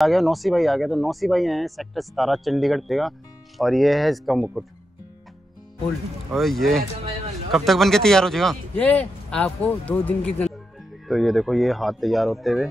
आ गया नौसी भाई आ गया। तो नौसी भाई हैं सेक्टर सतारा चंडीगढ़ देगा और ये है इसका मुकुट। फुल। ओए ये। कब तक बन के तैयार हो जाएगा? ये आपको दो दिन की तो ये देखो ये हाथ तैयार होते हुए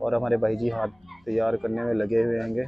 और हमारे भाई जी हाथ तैयार करने में लगे हुए हैंगे।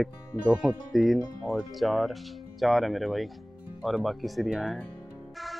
एक दो तीन और चार। चार है मेरे भाई और बाकी सीढ़ियाँ हैं।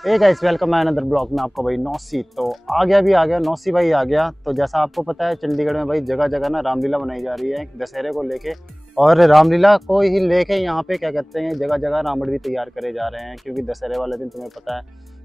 एक गाइस वेलकम है अनदर ब्लॉग में आपका भाई नौसी। तो आ गया भी, आ गया। नौसी भाई आ गया। तो जैसा आपको पता है, चंडीगढ़ में भाई जगह जगह ना रामलीला बनाई जा रही है, दशहरे को लेके। और रामलीला को ही लेके यहाँ पे क्या कहते हैं जगह जगह रावण भी तैयार करे जा रहे हैं, क्योंकि दशहरे वाले दिन तुम्हें पता है,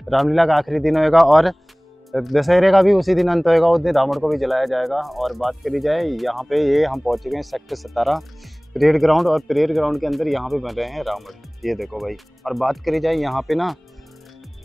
रामलीला का आखिरी दिन होएगा और दशहरे का भी उसी दिन अंत होएगा, उस दिन रावण को भी जलाया जाएगा। और बात करी जाए, यहाँ पे ये हम पहुँच चुके हैं सेक्टर सतारा, परेड ग्राउंड। और परेड ग्राउंड के अंदर यहाँ पे बन रहे हैं रावण। ये देखो भाई। और बात करी जाए यहाँ पे ना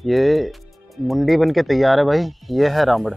ये मुंडी बन के तैयार है भाई, ये है रामड़।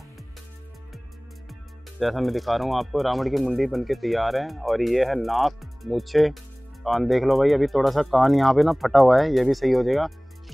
जैसा मैं दिखा रहा हूँ आपको, रामड़ की मुंडी बन के तैयार है और ये है नाक, मूछे, कान देख लो भाई, अभी थोड़ा सा कान यहाँ पे ना फटा हुआ है, ये भी सही हो जाएगा।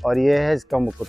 और ये है इसका मुकुट।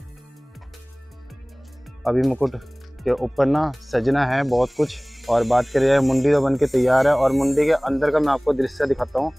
अभी मुकुट के ऊपर ना सजना है बहुत कुछ, और बात करी मुंडी तो बन के तैयार है, और मुंडी के अंदर का मैं आपको दृश्य दिखाता हूँ।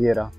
ये रहा।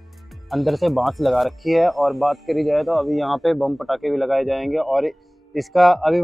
अंदर से बाँस लगा रखी है और बात करी जाए तो अभी यहाँ पे बम पटाखे भी लगाए जाएँगे और इसका अभी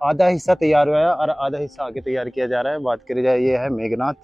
आधा हिस्सा तैयार हुआ है और आधा हिस्सा आगे तैयार किया जा रहा है। बात करी जाए, ये है मेघनाथ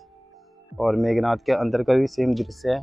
और मेघनाथ के अंदर का भी सेम दृश्य है।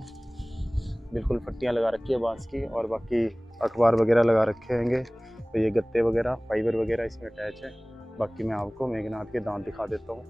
बिल्कुल पट्टियाँ लगा रखी है बाँस की और बाकी अखबार वगैरह लगा रखे होंगे। तो ये गत्ते वगैरह, फाइबर वगैरह इसमें अटैच है। बाकी मैं आपको मेघनाथ के दांत दिखा देता हूँ।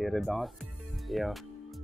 रहे दांत, या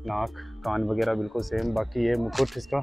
नाक, कान वगैरह बिल्कुल सेम बाकी ये मुकुट इसका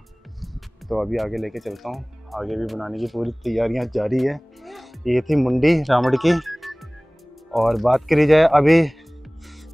तो अभी आगे लेके चलता हूँ। आगे भी बनाने की पूरी तैयारियाँ जारी है। ये थी मुंडी रामड़ की। और बात करी जाए अभी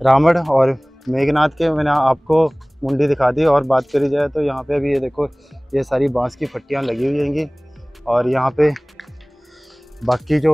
रामड़ और मेघनाथ के, मैंने आपको मुंडी दिखा दी। और बात करी जाए तो यहाँ पे अभी ये देखो, ये सारी बाँस की फट्टियाँ लगी हुई हैंगी। और यहाँ पे बाकी जो,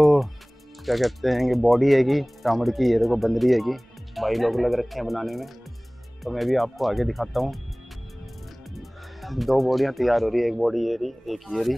क्या कहते हैं बॉडी हैगी रामड़ की, ये देखो बंदरी हैगी। भाई लोग लग रखे हैं बनाने में। तो मैं भी आपको आगे दिखाता हूँ। दो बॉडियाँ तैयार हो रही है एक बॉडी ये रही एक ये रही।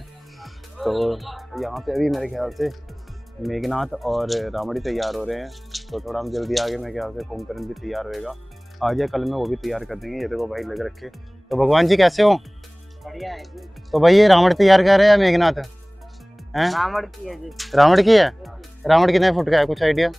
तो यहाँ पे अभी मेरे ख्याल से मेघनाथ और रावण तैयार हो रहे हैं। तो थोड़ा हम जल्दी आगे मेरे ख्याल से कुंभकर्ण भी तैयार होएगा। आज कल में वो भी तैयार कर देंगे ये देखो भाई लग रखे। तो भगवान जी कैसे हो? बढ़िया है तो भाई ये रावण तैयार कर रहे हैं मेघनाथ? हैं? रावण की है रावण की है? रावण कितने फुट का है? कुछ आइडिया?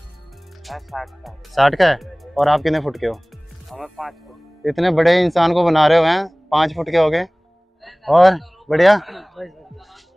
साठ का साठ का है? और आप कितने फुट के हो? हमें पाँच फुट। इतने बड़े इंसान को बना रहे हो हैं? पाँच फुट के हो गए। और बढ़िया।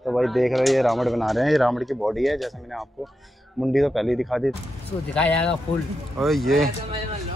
तो भाई देख रहे हो ये रावण बना रहे हैं। ये रावण की बॉडी है जैसे मैंने आपको मुंडी तो पहले ही दिखा दी दिखाया फुल ओए ये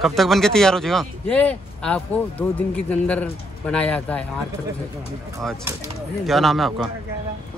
कब तक बन के तैयार हो जाएगा? ये आपको दो दिन के अंदर बनाया जाता है हमारे अच्छा क्या नाम है आपका?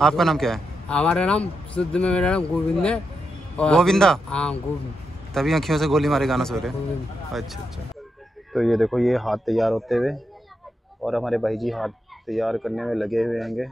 आपका नाम क्या है? हमारा नाम शुद्ध में मेरा नाम गोविंद है। गोविंदा? हाँ गोविंद। तभी आँखियों से गोली मारे गाना सो रहे अच्छा अच्छा। तो ये देखो ये हाथ तैयार होते हुए और हमारे भाई जी हाथ तैयार करने में लगे हुए हैंगे।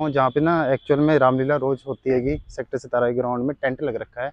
और जहाँ पे ना एक्चुअल में रामलीला रोज होती हैगी, सेक्टर सतारा के ग्राउंड में टेंट लग रखा है।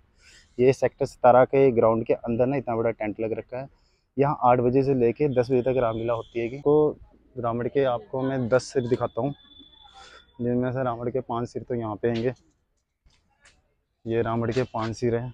ये सेक्टर सतारा के ग्राउंड के अंदर ना इतना बड़ा टेंट लग रखा है। यहाँ आठ बजे से लेके दस बजे तक रामलीला होती हैगी। तो रावण के आपको मैं दस सिर दिखाता हूँ। जिनमें से रावण के पाँच सिर तो यहाँ पे हैंगे। ये रावण के पाँच सिर हैं।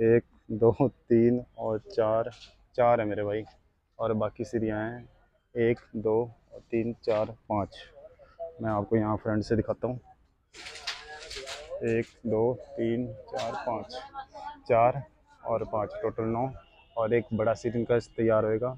एक, दो, तीन और चार चार है मेरे भाई। और बाकी सीढ़ियाँ हैं। एक, दो तीन, चार, पाँच। मैं आपको यहाँ फ्रंट से दिखाता हूँ। एक, दो, तीन, चार, पाँच। चार और पाँच, टोटल नौ। और एक बड़ा सिर इनका तैयार होएगा।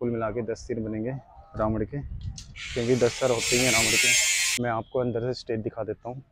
कुल मिला के दस सिर बनेंगे रावण के। क्योंकि दस सर होते ही हैं रावण के। मैं आपको अंदर से स्टेज दिखा देता हूँ।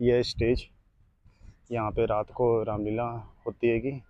यह स्टेज यहाँ पे रात को रामलीला होती हैगी।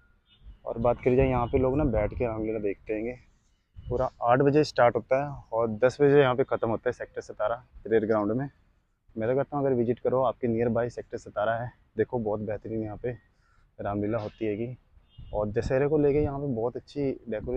और बात करी जाए यहाँ पे लोग ना बैठ के रामलीला देखते हैंगे। पूरा आठ बजे स्टार्ट होता है और दस बजे यहाँ पे ख़त्म होता है सेक्टर सतारा परेड ग्राउंड में। मैं तो कहता हूँ, अगर विज़िट करो, आपके नियर बाई सेक्टर सतारा है। देखो, बहुत बेहतरीन यहाँ पे रामलीला होती हैगी। और दशहरे को लेके यहाँ पे बहुत अच्छी डेकोरेशन